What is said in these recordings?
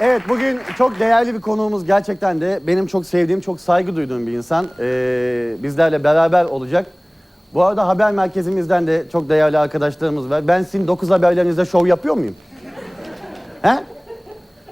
Evet bugün çok değerli bir konuğumuz gerçekten de benim çok sevdiğim, çok saygı duyduğum bir insan. Ee, bizlerle beraber olacak. Bu arada haber merkezimizden de çok değerli arkadaşlarımız var. Ben sizin 9 haberlerinizde şov yapıyor muyum? He?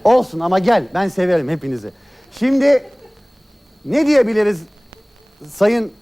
Olsun ama gel ben severim hepinizi. Şimdi ne diyebiliriz sayın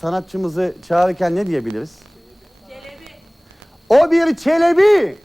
sanatçımızı çağırırken ne diyebiliriz? O bir çelebi.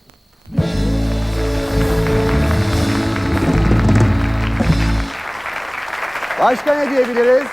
Başka ne diyebiliriz?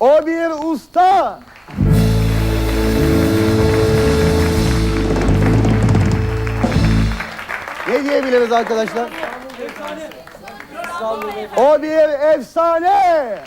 O bir usta. Ne diyebiliriz arkadaşlar? O bir efsane.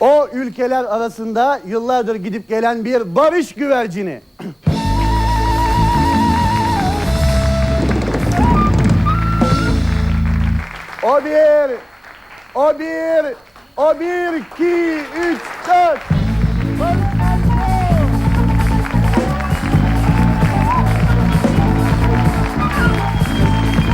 O ülkeler arasında yıllardır gidip gelen bir barış güvercini. O bir, o bir, o bir, iki, üç, dört.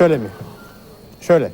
Şöyle mi? Şöyle.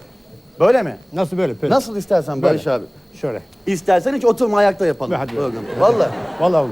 Böyle mi? Nasıl böyle? böyle. Nasıl istersen Barış abi. Şöyle. İstersen hiç oturma ayakta yapalım. Hadi. programı. Vallahi. Vallahi olur.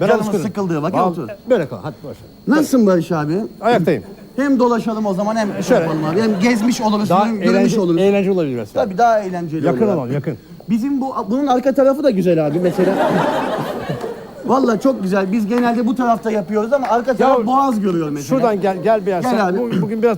Ben Canımız alışkınım. sıkıldığı vakit Vallahi- otur. Böyle kal. Hadi boş. ver. Nasılsın Barış abi? Ayaktayım. Hem dolaşalım o zaman hem Şöyle. yapalım abi. Hem gezmiş oluruz, Daha görmüş eğlence, oluruz. eğlence olabilir biraz. Tabii daha eğlenceli Yakın olur. abi. olalım yakın. Bizim bu bunun arka tarafı da güzel abi mesela. Vallahi çok güzel. Biz genelde bu tarafta yapıyoruz ama arka taraf boğaz görüyor mesela. Şuradan gel gel biraz. Gel Sen abi. bu- bugün biraz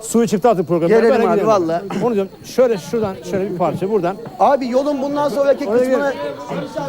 suyu çıktı artık programda. Gelelim abi, vallahi. Onu diyorum. Şöyle şuradan şöyle bir parça buradan. Abi yolun bundan sonraki Oraya kısmını...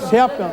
Şey yapma.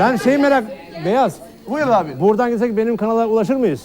Ben şeyi merak... Beyaz. Buyur abi. Buradan gitsek benim kanala ulaşır mıyız?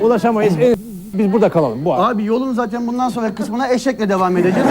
Ulaşamayız. En- Biz burada kalalım. Bu Abi yolun zaten bundan sonraki kısmına eşekle devam edeceğiz.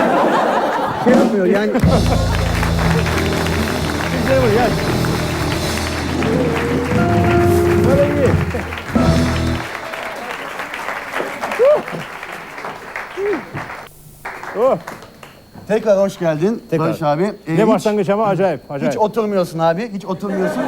şey yapmıyor yani. Gel buraya, gel. Böyle iyi. Oh, Tekrar hoş geldin Tekrar. Barış abi. Ee, ne hiç- başlangıç ama acayip, acayip. Hiç oturmuyorsun abi, hiç oturmuyorsun.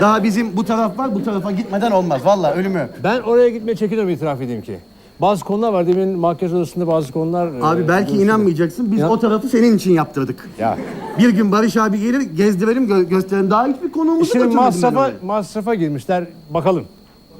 Daha bizim bu taraf var, bu tarafa gitmeden olmaz. Vallahi ölümü. Ben oraya gitmeye çekiniyorum itiraf edeyim ki. Bazı konular var. Demin makyaj odasında bazı konular... Abi e, belki konuştuk. inanmayacaksın. Biz İnan- o tarafı senin için yaptırdık. Ya. Bir gün Barış abi gelir, gezdirelim, gö- gösterelim. Daha hiçbir konuğumuzu Şimdi götürmedim ben masrafa, masrafa girmişler. Bakalım.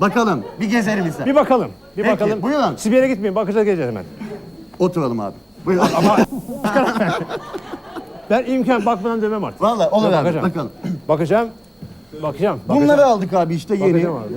Bakalım, bir gezelim biz. Bir bakalım. Bir Peki, bakalım. buyurun. Siz bir yere gitmeyin. Bakacağız geleceğiz hemen. Oturalım abi. Buyurun. Ben imkan bakmadan dövmem artık. Vallahi olur abi, bakacağım. bakalım. Bakacağım. Bakacağım. bakacağım. Bunları aldık abi işte yeni. Bakacağım abi.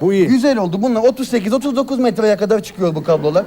Bu iyi. Güzel oldu. Bunlar 38-39 metreye kadar çıkıyor bu kablolar.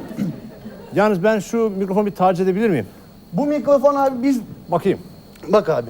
Yalnız ben şu mikrofonu bir taciz edebilir miyim? Bu mikrofon abi biz... Bakayım. Bak abi.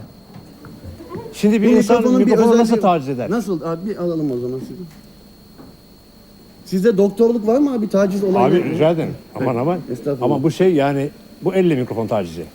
Şimdi bir Bu insan mikrofonun bir mikrofonu nasıl özelliği- taciz eder? Nasıl abi bir alalım o zaman sizi. Sizde doktorluk var mı abi taciz olayı? Abi rica ederim. Aman aman. Estağfurullah. Ama bu şey yani bu elle mikrofon tacizi.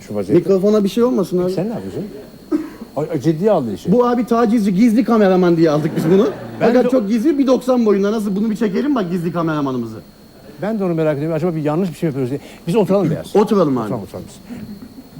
Şu vaziyette. Mikrofona bir şey olmasın abi. Sen ne yapıyorsun? Ay, ciddiye aldı işi. Bu abi tacizci gizli kameraman diye aldık biz bunu. Ben Fakat de- çok gizli 1.90 boyunda nasıl bunu bir çekelim bak gizli kameramanımızı. Ben de onu merak ediyorum. Acaba bir yanlış bir şey mi yapıyoruz diye. Biz oturalım biraz. Oturalım abi. Oturalım oturalım biz.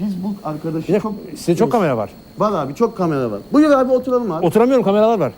Biz bu arkadaşı Bir de çok... Sizde çok kamera var. Var abi çok kamera var. Buyur abi oturalım abi. Oturamıyorum kameralar var.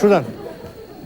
Şuradan.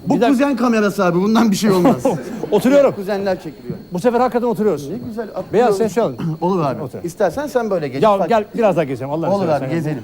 Bu bir dakika. kuzen kamerası abi bundan bir şey olmaz. Oturuyorum. Kuzenler çekiliyor. Bu sefer hakikaten oturuyoruz. Ne güzel. Beyaz sen şu an. Olur abi. Otur. İstersen sen böyle geç. Ya Fark- gel biraz daha gezelim. Allah Olur abi gezelim.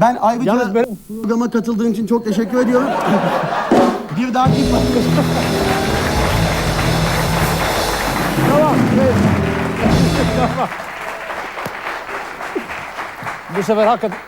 Ben ayrıca Yalnız ben- programa katıldığın için çok teşekkür ediyorum. bir dahaki Tamam. evet. Tamam. Bu sefer hakikaten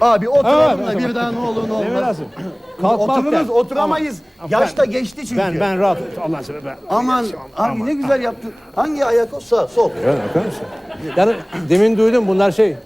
Abi oturalım da bir daha ne olur ne Ne olmaz. lazım? Kalkmak Otururuz der. oturamayız. Ama Yaş da ben- geçti çünkü. Ben ben rahat Allah aşkına ben. Aman abi ne güzel yaptın. Hangi ayak o sağ sol. Ya, bakar mısın? Yani demin duydum bunlar şey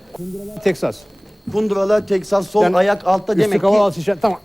Texas. Kunduralar Texas sol Yani ayak altta Üstü demek kaval ki. altı şişe. Tamam.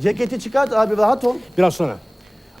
Ceketi çıkart abi rahat ol. Biraz sonra.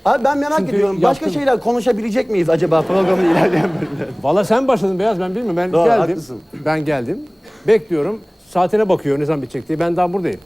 Abi ben merak Çünkü ediyorum. Başka yaptım. şeyler konuşabilecek miyiz acaba programın ilerleyen bölümlerinde? Valla sen başladın Beyaz ben bilmiyorum. Ben Doğru, geldim. haklısın. Ben geldim. Bekliyorum. Saatine bakıyor ne zaman bitecek diye. Ben daha buradayım.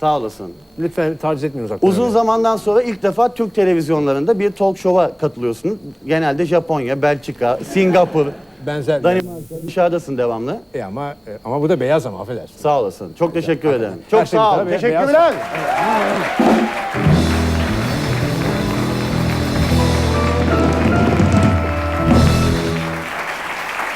Sağ olasın. Lütfen taciz etmeyin uzaktan. Uzun zamandan sonra ilk defa Türk televizyonlarında bir talk show'a katılıyorsun. Genelde Japonya, Belçika, Singapur, Benzer. Danimarka dışarıdasın devamlı. E ama e, ama bu da beyaz ama affedersin. Sağ olasın. Çok teşekkür ederim. Her Çok şey sağ ol. tarafa, Teşekkürler.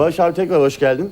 Barış abi tekrar hoş geldin.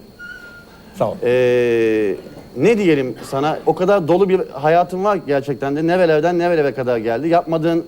Sağ ol. Ee, ne diyelim sana? O kadar dolu bir hayatın var ki gerçekten de. Nevelerden nevelere kadar geldi. Yapmadığın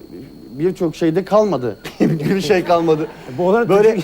birçok şeyde kalmadı. bir şey kalmadı. Bu olan Böyle-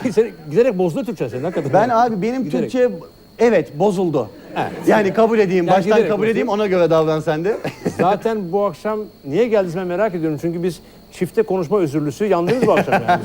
giderek, bozdu Türkçe senin hakikaten. Ben abi benim Giderek. Türkçe evet bozuldu. Evet. Yani kabul edeyim, Yani baştan kabul bozuldu. edeyim ona göre davran sen de. Zaten bu akşam niye geldiniz ben merak ediyorum. Çünkü biz çifte konuşma özürlüsü yandınız bu akşam yani.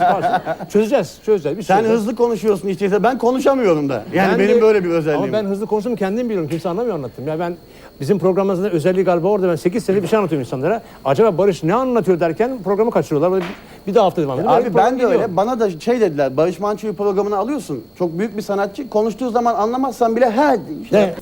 Çözeceğiz, çözeceğiz. Biz sen çözeceğiz. hızlı konuşuyorsun işte. Ben konuşamıyorum da. Yani Ben benim de- böyle bir özelliğim. Ama ben hızlı konuştum kendim biliyorum. Kimse anlamıyor anlattım. Ya ben bizim programımızda özelliği galiba orada ben 8 sene bir şey anlatıyorum insanlara. Acaba Barış ne anlatıyor derken programı kaçırıyorlar. Böyle bir, bir daha hafta devam ediyor. Abi ben de öyle. Bana da şey dediler. Barış Manço'yu programına alıyorsun. Çok büyük bir sanatçı. Konuştuğu zaman anlamazsan bile he işte. Ne?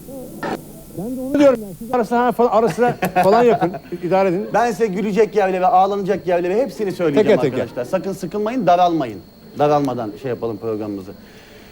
Ben de onu diyorum. Yani. Siz ara sıra, falan, ara sıra falan yapın. idare edin. Ben size gülecek yerleri, ağlanacak yerleri hepsini söyleyeceğim Teker teker. arkadaşlar. Sakın sıkılmayın, daralmayın. Daralmadan şey yapalım programımızı.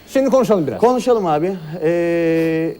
Şimdi konuşalım biraz. Konuşalım abi. Ee,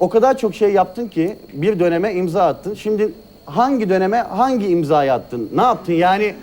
o kadar çok şey yaptın ki bir döneme imza attın. Şimdi hangi döneme hangi imzayı attın? Ne yaptın? Yani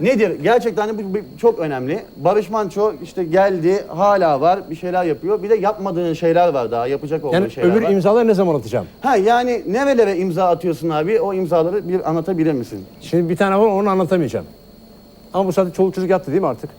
nedir? Gerçekten de bu, bu çok önemli. Barış Manço işte geldi, hala var, bir şeyler yapıyor. Bir de yapmadığın şeyler var daha, yapacak olduğun yani şeyler öbür var. imzaları ne zaman atacağım? ha yani nerelere imza atıyorsun abi? O imzaları bir anlatabilir misin? Şimdi bir tane var onu anlatamayacağım. Ama bu saatte çoluk çocuk yattı değil mi artık?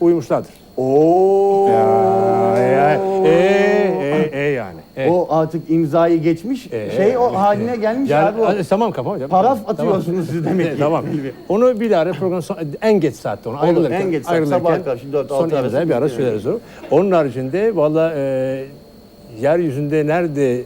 Uyumuşlardır. Oo. Ya, e, e, e yani. E. O artık imzayı geçmiş, Ee, şey o haline gelmiş Yani, abi o. hadi, tamam kafam. Paraf atıyorsunuz siz demek ki. tamam. Onu bir ara program son, en geç saatte onu Olur, ayrılırken. en geç saat, ayrılırken sabah karşı dört, son altı arası imzayı bir ara söyleriz o. Onun haricinde valla e, yeryüzünde nerede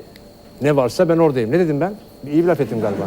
ne varsa ben oradayım. Ne dedim ben? İyi bir laf ettim galiba.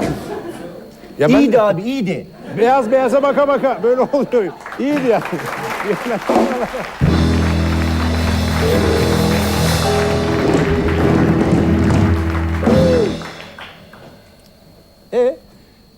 Ya ben- İyiydi abi iyiydi. Beyaz beyaza baka baka böyle oluyor. İyiydi yani.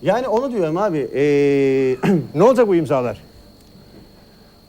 Yani onu diyorum abi. Ee, ne olacak bu imzalar?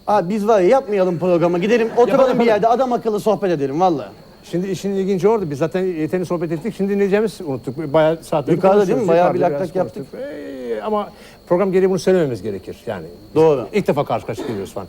abi biz var ya yapmayalım programı. Gidelim oturalım Yapalım, bir yerde adam akıllı sohbet edelim valla. Şimdi işin ilginci orada. Biz zaten yeterince sohbet ettik. Şimdi dinleyeceğimizi unuttuk. Bayağı saatler Yukarıda değil mi? Bayağı bir lak lak yaptık. Ee, ama program gereği bunu söylememiz gerekir. Yani Doğru. ilk defa karşı karşıya geliyoruz falan.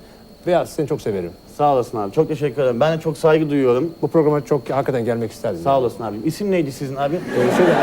Beyaz seni çok severim. Sağ olasın abi. Çok teşekkür ederim. Ben de çok saygı duyuyorum. Bu programa çok hakikaten gelmek isterdim. Sağ olasın abi. İsim neydi sizin abi? Ee, şöyle,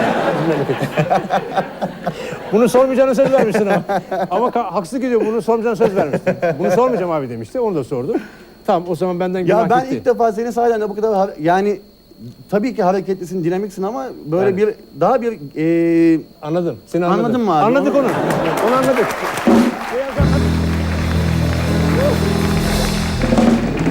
bizim. bunu sormayacağını söz vermiştin ama. Ama haksızlık ediyor. Bunu sormayacağını söz vermiştin. Bunu sormayacağım abi demişti. Onu da sordu. Tamam o zaman benden günah Ya ben gitti. ilk defa seni sahiden de bu kadar har- yani tabii ki hareketlisin, dinamiksin ama böyle Yani. bir daha bir ee, Anladım. Seni anladım. Anladın mı abi? Anladık Onu- onu. Anladık.